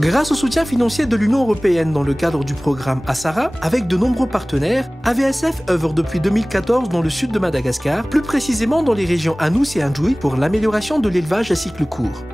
Grâce au soutien financier de l'Union européenne dans le cadre du programme Assara, avec de nombreux partenaires, AVSF œuvre depuis 2014 dans le sud de Madagascar, plus précisément dans les régions Anous et Anjoui, pour l'amélioration de l'élevage à cycle court.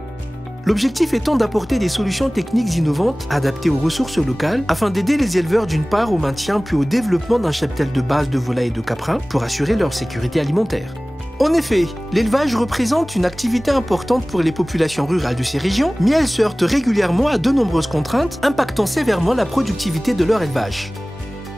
L'objectif étant d'apporter des solutions techniques innovantes adaptées aux ressources locales afin d'aider les éleveurs d'une part au maintien puis au développement d'un cheptel de base de volailles et de caprins pour assurer leur sécurité alimentaire. En effet, l'élevage représente une activité importante pour les populations rurales de ces régions, mais elle se heurte régulièrement à de nombreuses contraintes impactant sévèrement la productivité de leur élevage.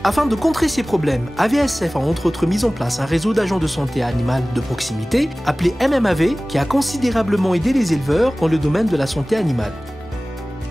Afin de contrer ces problèmes, AVSF a entre autres mis en place un réseau d'agents de santé animale de proximité, appelé MMAV, qui a considérablement aidé les éleveurs dans le domaine de la santé animale.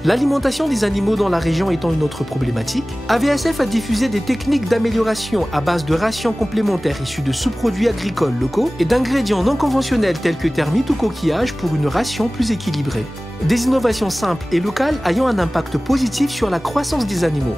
L'alimentation des animaux dans la région étant une autre problématique, AVSF a diffusé des techniques d'amélioration à base de rations complémentaires issues de sous-produits agricoles locaux et d'ingrédients non conventionnels tels que termites ou coquillages pour une ration plus équilibrée. Des innovations simples et locales ayant un impact positif sur la croissance des animaux.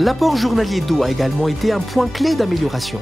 L'apport journalier d'eau a également été un point clé d'amélioration.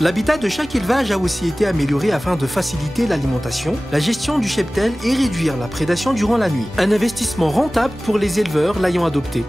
L'habitat de chaque élevage a aussi été amélioré afin de faciliter l'alimentation, la gestion du cheptel et réduire la prédation durant la nuit. Un investissement rentable pour les éleveurs l'ayant adopté.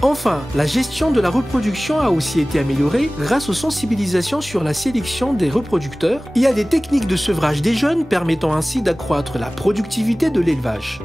Enfin, la gestion de la reproduction a aussi été améliorée grâce aux sensibilisations sur la sélection des reproducteurs et à des techniques de sevrage des jeunes permettant ainsi d'accroître la productivité de l'élevage.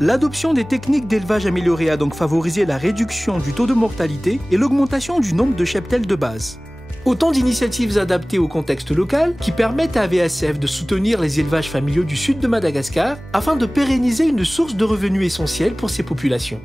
L'adoption des techniques d'élevage améliorées a donc favorisé la réduction du taux de mortalité et l'augmentation du nombre de cheptels de base. Autant d'initiatives adaptées au contexte local qui permettent à VSF de soutenir les élevages familiaux du sud de Madagascar afin de pérenniser une source de revenus essentielle pour ces populations.